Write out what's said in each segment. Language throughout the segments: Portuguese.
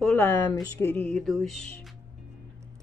Olá, meus queridos.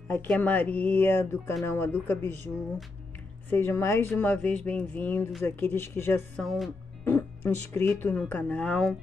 Aqui é Maria do canal Aduca Biju. Sejam mais uma vez bem-vindos aqueles que já são inscritos no canal.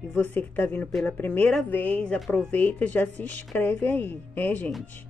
E você que está vindo pela primeira vez, aproveita e já se inscreve aí, né, gente?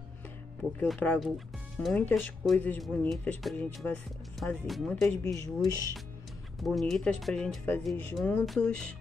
Porque eu trago muitas coisas bonitas pra gente fazer, muitas bijus bonitas pra gente fazer juntos.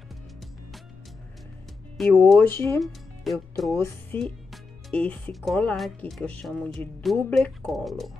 E hoje eu trouxe esse colar aqui que eu chamo de double color.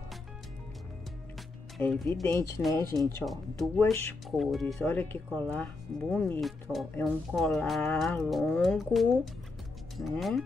É evidente, né, gente, ó, duas cores. Olha que colar bonito, ó. É um colar longo, né?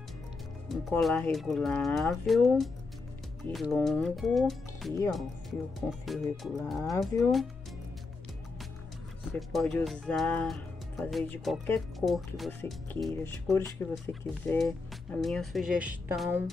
Um colar regulável e longo aqui, ó, fio com fio regulável. Você pode usar fazer de qualquer cor que você queira, as cores que você quiser. A minha sugestão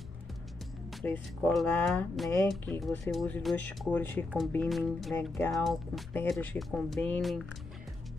para esse colar, né, que você use duas cores que combinem legal, com pedras que combinem.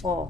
Ó,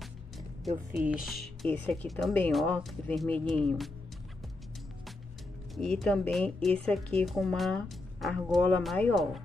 eu fiz esse aqui também, ó, vermelhinho. E também esse aqui com uma argola maior.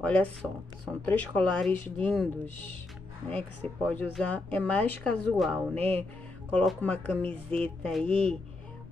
Olha só, são três colares lindos né? Que você pode usar, é mais casual, né? Coloca uma camiseta aí,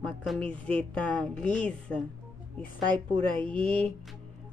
uma camiseta lisa e sai por aí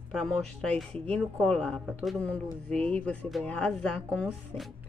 para mostrar esse lindo colar, para todo mundo ver e você vai arrasar como sempre.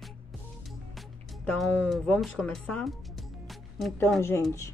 Então, vamos começar? Então, gente,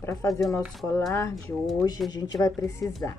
para fazer o nosso colar de hoje, a gente vai precisar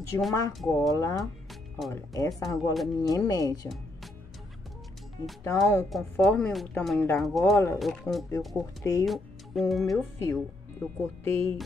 de uma argola. Olha, essa argola minha é média. Então, conforme o tamanho da argola, eu, eu cortei o meu fio. Eu cortei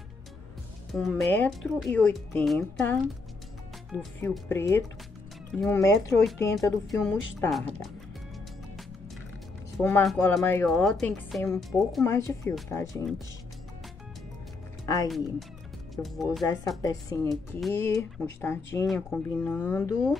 um metro e oitenta do fio preto e um metro e oitenta do fio mostarda. Se for uma argola maior, tem que ser um pouco mais de fio, tá, gente? Aí, eu vou usar essa pecinha aqui, mostardinha, combinando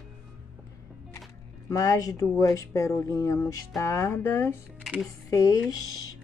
mais duas perolinhas mostardas e seis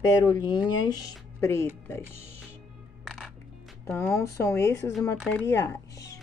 perolinhas pretas. Então, são esses os materiais.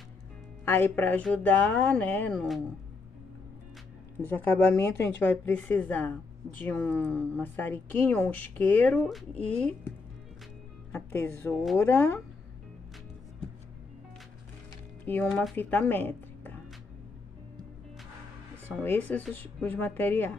Aí, para ajudar, né, no, nos acabamentos, a gente vai precisar de um maçariquinho um isqueiro e a tesoura e uma fita métrica. São esses os, os materiais.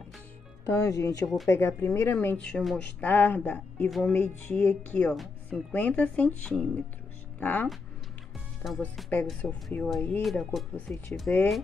Então, gente, eu vou pegar primeiramente mostarda e vou medir aqui, ó, 50 centímetros, tá? Então, você pega o seu fio aí, da cor que você tiver,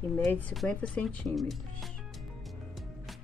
e mede 50 centímetros.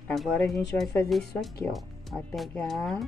Agora, a gente vai fazer isso aqui, ó. Vai pegar,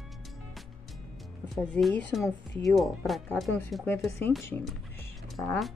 vou fazer isso no fio, ó, pra cá tem uns 50 centímetros, tá?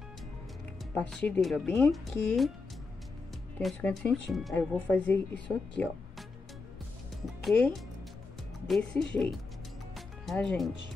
A partir dele, ó, bem aqui, tem 50 centímetros. Aí, eu vou fazer isso aqui, ó. Ok? Desse jeito, tá, gente?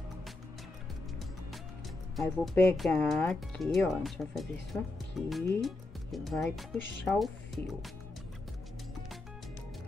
Aí, vou pegar aqui, ó. A gente vai fazer isso aqui e vai puxar o fio.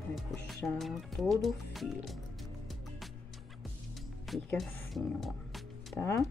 Vai puxar todo o fio. Fica assim, ó, tá?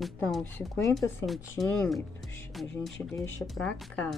Então, 50 centímetros a gente deixa pra cá.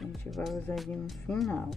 A gente vai usar ali no final.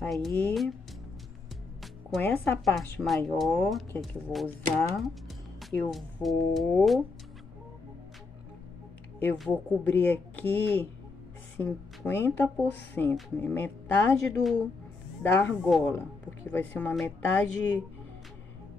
Aí, com essa parte maior, que é que eu vou usar, eu vou... Eu vou cobrir aqui 50%, né? Metade do, da argola, porque vai ser uma metade...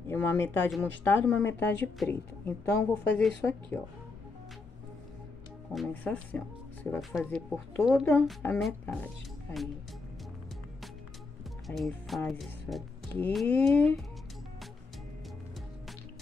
Uma metade mostarda e uma metade preta. Então, vou fazer isso aqui, ó começa assim, ó. Você vai fazer por toda a metade. Aí, aí faz isso aqui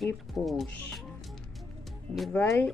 e puxa. E vai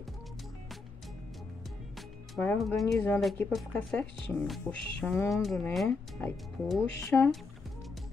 vai organizando aqui para ficar certinho, puxando, né? Aí puxa,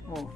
ó.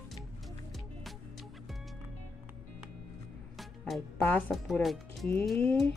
Aí passa por aqui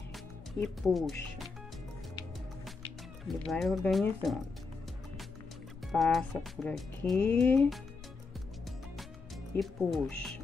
e puxa. Ele vai organizando. Passa por aqui e puxa.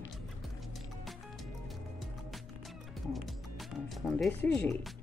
Ficando desse jeito.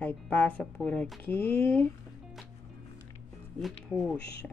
Aí passa por aqui e puxa.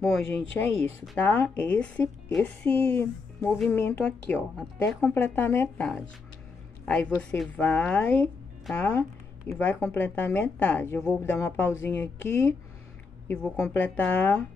Bom, gente, é isso, tá? Esse, esse movimento aqui, ó, até completar a metade. Aí você vai, tá? E vai completar a metade. Eu vou dar uma pausinha aqui e vou completar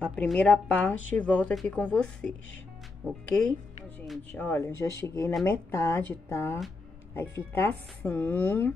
a primeira parte e volto aqui com vocês, ok? Gente, olha, já cheguei na metade, tá? Aí fica assim.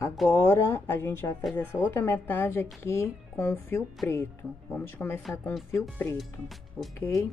Agora, a gente vai fazer essa outra metade aqui com o fio preto. Vamos começar com o fio preto, ok?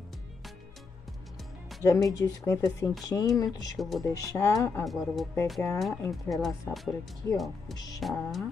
Já medi 50 centímetros que eu vou deixar. Agora, eu vou pegar, entrelaçar por aqui, ó. Puxar.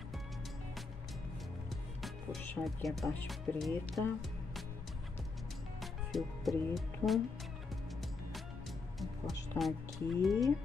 Puxar aqui a parte preta. Fio preto. Encostar aqui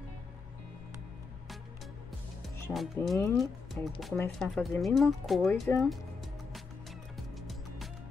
puxar bem. Aí, vou começar a fazer a mesma coisa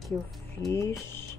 que eu fiz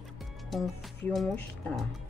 com o fio mostarda.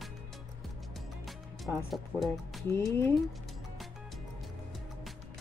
Passa por aqui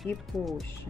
e puxa.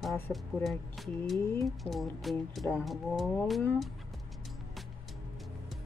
Passa por aqui, por dentro da argola,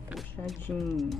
puxadinha.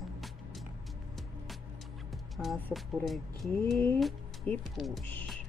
Passa por aqui e puxa.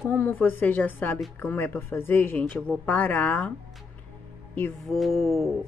Como você já sabe como é para fazer, gente, eu vou parar e vou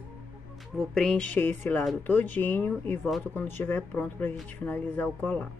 vou preencher esse lado todinho e volto quando estiver pronto pra gente finalizar o colar.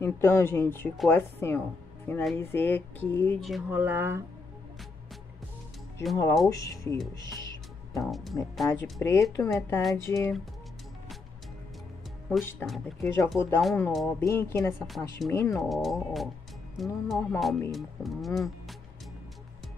Então, gente, ficou assim, ó. Finalizei aqui de enrolar de enrolar os fios. Então, metade preto, metade mostarda. Aqui eu já vou dar um nó bem aqui nessa parte menor, ó. No normal mesmo, comum.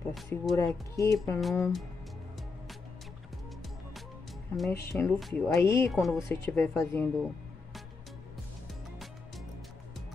Pra segurar aqui, pra não mexendo o fio. Aí, quando você estiver fazendo,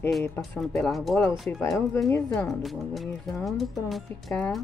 é, passando pela argola, você vai organizando, organizando para não ficar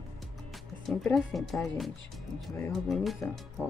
sempre assim, tá, gente? A gente vai organizando, ó.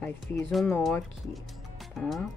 Aí, fiz um nó aqui, tá?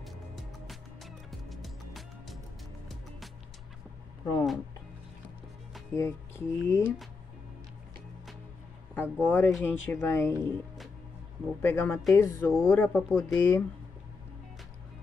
Pronto. E aqui... Agora, a gente vai... Vou pegar uma tesoura para poder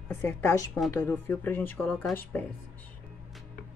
acertar as pontas do fio pra gente colocar as peças.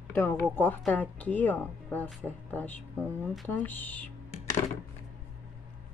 Então, eu vou cortar aqui, ó, pra acertar as pontas.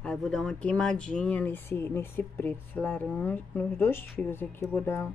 Aí, vou dar uma queimadinha nesse, nesse preto, esse laranja, nos dois fios aqui, eu vou dar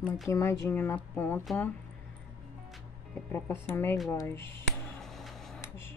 uma queimadinha na ponta. É pra passar melhor as,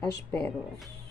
as pérolas.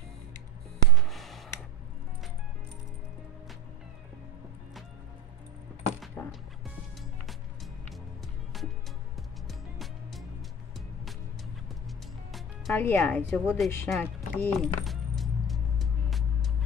Aliás, eu vou deixar aqui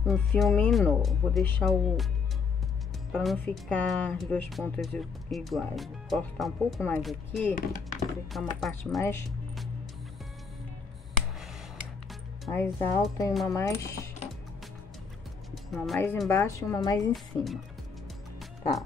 um fio menor. Vou deixar o... Para não ficar as duas pontas iguais. Vou cortar um pouco mais aqui. Ficar uma parte mais... Mais alta e uma mais... Uma mais embaixo e uma mais em cima. Tá.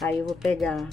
Aí eu vou pegar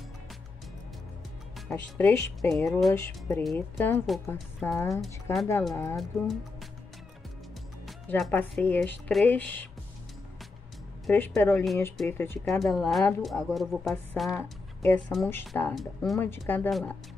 as três pérolas pretas, vou passar de cada lado. Já passei as três, três perolinhas pretas de cada lado, agora eu vou passar essa mostarda, uma de cada lado.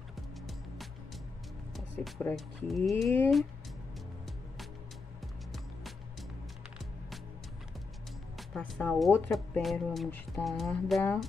Passei por aqui. Passar outra pérola mostarda.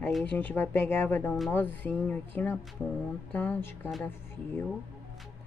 Aí, a gente vai pegar, vai dar um nozinho aqui na ponta de cada fio,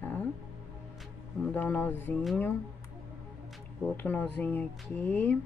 tá? Vamos dar um nozinho, outro nozinho aqui.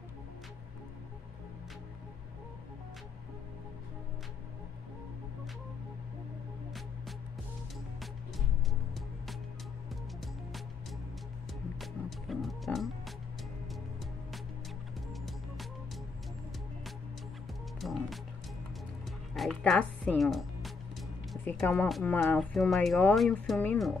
Assim, ó. Vai ficar uma, uma, um fio maior e um fio menor.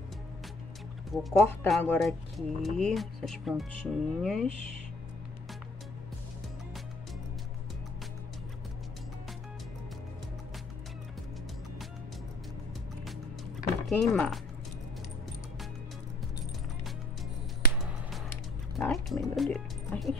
Vou cortar agora aqui essas pontinhas. E queimar. Ai, que meu Deus. Ai,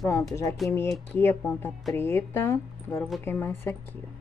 Pronto, já queimei aqui a ponta preta. Agora eu vou queimar esse aqui, ó.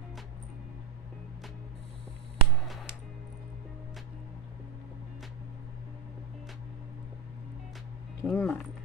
Queimada.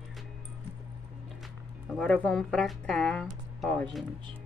Agora vamos pra cá, ó, gente.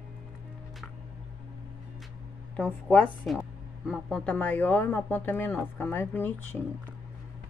Então, ficou assim, ó. Uma ponta maior e uma ponta menor, fica mais bonitinho.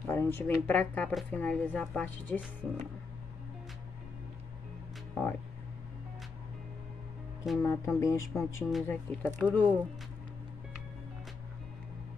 Agora, a gente vem pra cá pra finalizar a parte de cima. Olha. Queimar também as pontinhas aqui. Tá tudo...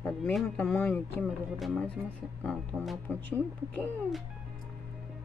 Tá do mesmo tamanho aqui, mas eu vou dar mais uma... Ah, tá uma pontinha um pouquinho.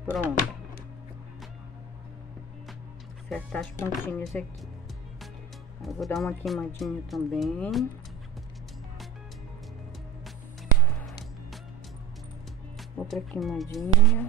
Pronto. Acertar as pontinhas aqui. Eu vou dar uma queimadinha também. Outra queimadinha.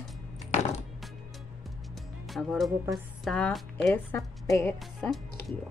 Agora eu vou passar essa peça aqui, ó.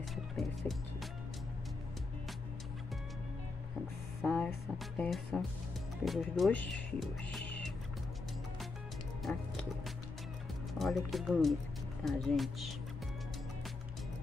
Essa peça aqui. Passar essa peça pelos dois fios. Aqui. Olha que bonito, tá, gente?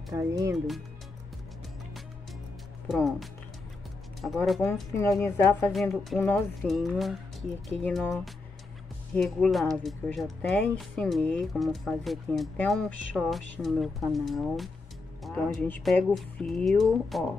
Tá lindo? Pronto. Agora vamos finalizar fazendo um nozinho aqui, aquele nó regulável que eu já até ensinei como fazer, tem até um short no meu canal. Então, a gente pega o fio, ó.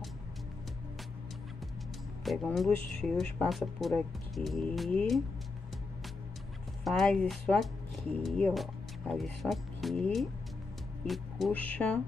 Pega um dos fios, passa por aqui. Faz isso aqui, ó. Faz isso aqui e puxa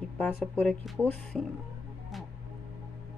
e passa por aqui por cima.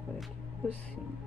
Por aqui por cima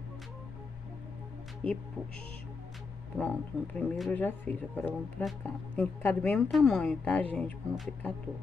e puxa. Pronto, no primeiro eu já fiz, agora vamos pra cá. Tem que ficar do mesmo tamanho, tá, gente? Pra não ficar todo.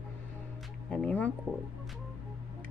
É a mesma coisa.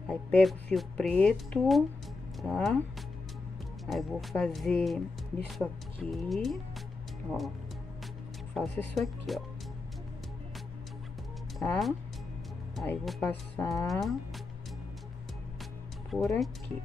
Aí pego o fio preto, tá? Aí vou fazer isso aqui, ó. Faço isso aqui, ó. Tá? Aí vou passar por aqui.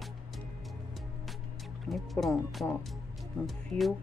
E pronto, ó um fio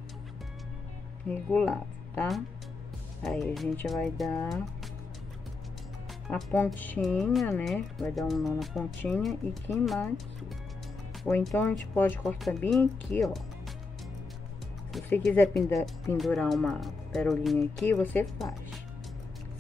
regulado, tá? Aí a gente vai dar a pontinha, né? Vai dar um nó na pontinha e queimar aqui. Ou então a gente pode cortar bem aqui, ó. Se você quiser pendurar uma perolinha aqui, você faz.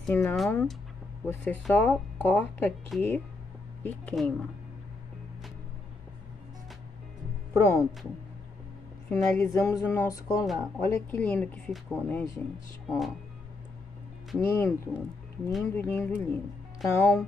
Se não, você só corta aqui e queima. Pronto finalizamos o nosso colar. Olha que lindo que ficou, né, gente? Ó, lindo, lindo, lindo, lindo. Então,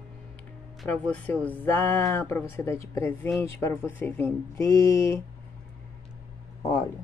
para você usar, para você dar de presente, para você vender. Olha,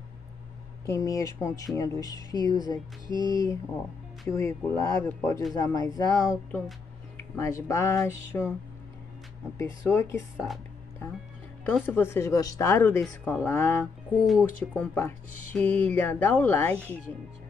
queimei as pontinhas dos fios aqui, ó. Fio regulável, pode usar mais alto, mais baixo. A pessoa que sabe, tá? Então, se vocês gostaram desse colar, curte, compartilha, dá o like, gente.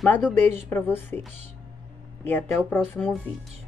Mando beijos para vocês. E até o próximo vídeo.